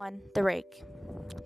1. The Rake.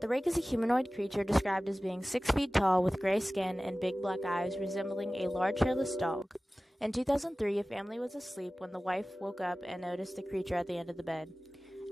The Rake is a humanoid creature described as being six feet tall with gray skin and big black eyes, resembling a large hairless dog. In 2003, a family was asleep when the wife woke up and noticed the creature at the end of the bed.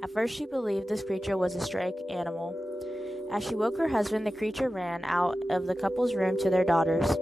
At first, she believed this creature was a stray animal. As she woke her husband, the creature ran out of the couple's room to their daughters.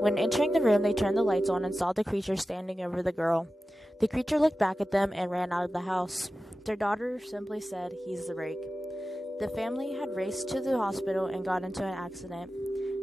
When entering the room, they turned the lights on and saw the creature standing over the girl. The creature looked back at them and ran out of the house. Their daughter simply said, He's the rake. The family had raced to the hospital and got into an accident.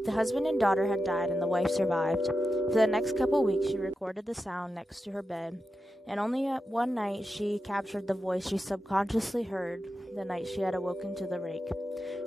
The husband and daughter had died, and the wife survived. For the next couple weeks, she recorded the sound next to her bed, and only at one night she captured the voice she subconsciously heard the night she had awoken to the rake.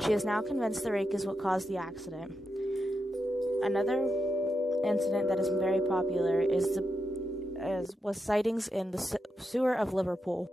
She is now convinced the rake is what caused the accident. Another incident that is very popular is the is, was sightings in the sewer of Liverpool.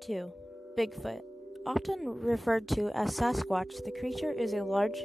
2. Bigfoot. Often referred to as Sasquatch, the creature is a large,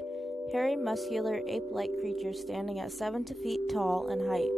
hairy, muscular, ape like creature standing at 7 to feet tall in height.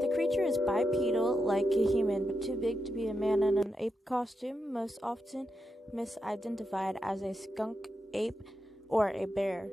The creature is bipedal like a human, but too big to be a man in an ape costume, most often misidentified as a skunk ape or a bear,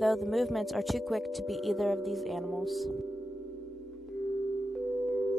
though the movements are too quick to be either of these animals.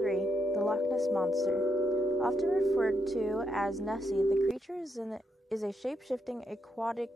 3. The Loch Ness Monster. Often referred to as Nessie, the creature is, a, is a shape shifting aquatic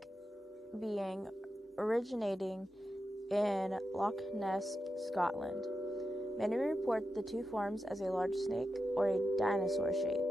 being originating in Loch Ness, Scotland. Many report the two forms as a large snake or a dinosaur shape.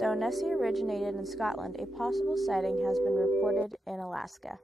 Though Nessie originated in Scotland, a possible sighting has been reported in Alaska.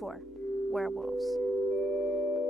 Werewolves.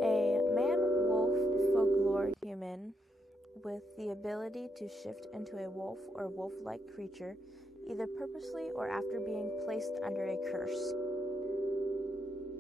A man wolf folklore human with the ability to shift into a wolf or wolf like creature, either purposely or after being placed under a curse.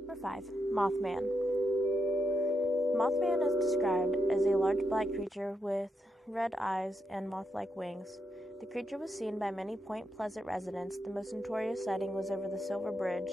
Number 5. Mothman. Mothman is described as a large black creature with red eyes and moth like wings. The creature was seen by many Point Pleasant residents. The most notorious sighting was over the Silver Bridge,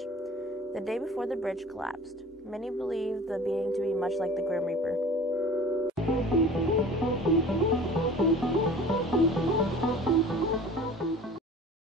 the day before the bridge collapsed. Many believed the being to be much like the Grim Reaper.